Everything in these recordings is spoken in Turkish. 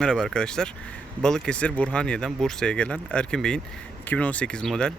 Merhaba arkadaşlar. Balıkesir Burhaniye'den Bursa'ya gelen Erkin Bey'in 2018 model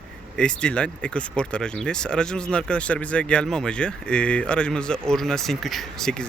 SD Line EcoSport aracındayız. Aracımızın arkadaşlar bize gelme amacı e, aracımızda orijinal Sync 3 8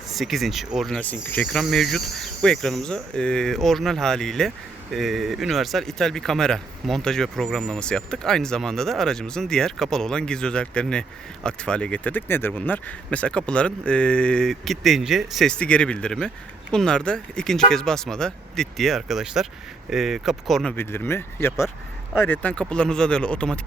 8 inç orijinal Sync 3 ekran mevcut. Bu ekranımıza e, orijinal haliyle e, universal ithal bir kamera montajı ve programlaması yaptık. Aynı zamanda da aracımızın diğer kapalı olan gizli özelliklerini aktif hale getirdik. Nedir bunlar? Mesela kapıların e, kilitleyince sesli geri bildirimi. Bunlar da ikinci kez basmada dit diye arkadaşlar e, kapı korna bildirimi yapar. Ayrıca kapıların uzadığıyla otomatik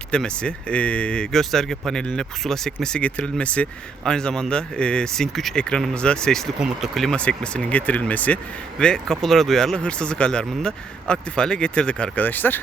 kitlemesi, e, gösterge paneline pusula sekmesi getirilmesi, aynı zamanda e, Sync 3 ekranımıza sesli komutlu klima sekmesinin getirilmesi ve kapılara duyarlı hırsızlık alarmını da aktif hale getirdik arkadaşlar.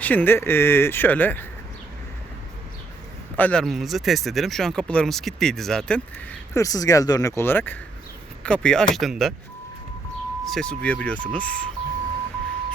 Şimdi e, şöyle alarmımızı test edelim. Şu an kapılarımız kilitliydi zaten. Hırsız geldi örnek olarak. Kapıyı açtığında sesi duyabiliyorsunuz.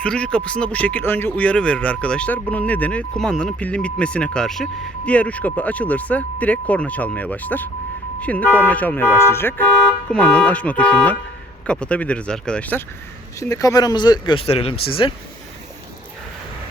Sürücü kapısında bu şekil önce uyarı verir arkadaşlar. Bunun nedeni kumandanın pilin bitmesine karşı. Diğer üç kapı açılırsa direkt korna çalmaya başlar. Şimdi korna çalmaya başlayacak. Kumandanın açma tuşundan kapatabiliriz arkadaşlar. Şimdi kameramızı gösterelim size.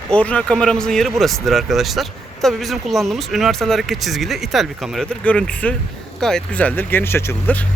Orijinal kameramızın yeri burasıdır arkadaşlar. Tabii bizim kullandığımız universal hareket çizgili ithal bir kameradır. Görüntüsü gayet güzeldir, geniş açılıdır.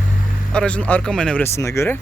Aracın arka manevrasına göre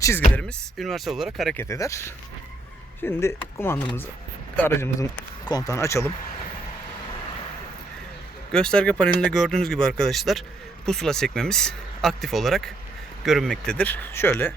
çizgilerimiz universal olarak hareket eder. Şimdi kumandamızı aracımızın kontağını açalım. Gösterge panelinde gördüğünüz gibi arkadaşlar pusula sekmemiz aktif olarak görünmektedir. Şöyle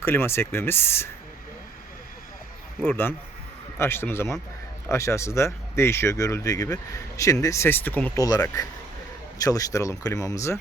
klima sekmemiz buradan açtığımız zaman aşağısı da değişiyor görüldüğü gibi. Şimdi sesli komutlu olarak çalıştıralım klimamızı.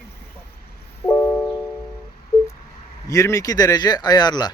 22 derece ayarla.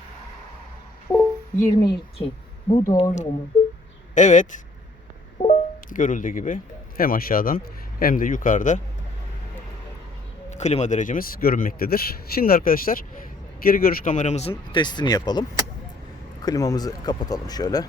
22. Bu doğru mu? Evet. Görüldüğü gibi hem aşağıdan hem de yukarıda klima derecemiz görünmektedir. Şimdi arkadaşlar geri görüş kameramızın testini yapalım. Klimamızı kapatalım şöyle.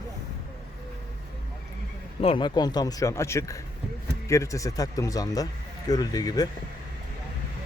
Normal kontağımız şu an açık. Geri vitese taktığımız anda görüldüğü gibi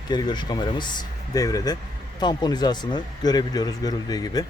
geri görüş kameramız devrede. Tampon hizasını görebiliyoruz görüldüğü gibi.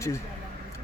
Çiz-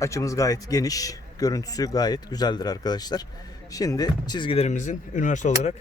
açımız gayet geniş. Görüntüsü gayet güzeldir arkadaşlar. Şimdi çizgilerimizin üniversite olarak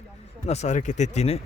nasıl hareket ettiğini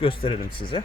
gösterelim size.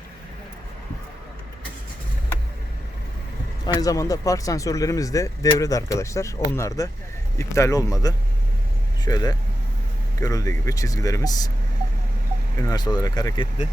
Aynı zamanda park sensörlerimiz de devrede arkadaşlar. Onlar da iptal olmadı. Şöyle görüldüğü gibi çizgilerimiz üniversite olarak hareketli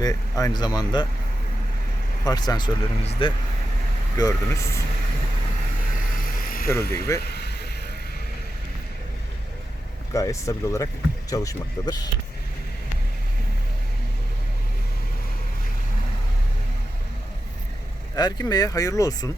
ve aynı zamanda park sensörlerimizi de gördünüz. Görüldüğü gibi gayet stabil olarak çalışmaktadır. Erkin Bey'e hayırlı olsun.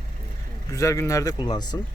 Güzel günlerde kullansın.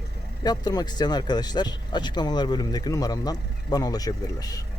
Yaptırmak isteyen arkadaşlar açıklamalar bölümündeki numaramdan bana ulaşabilirler.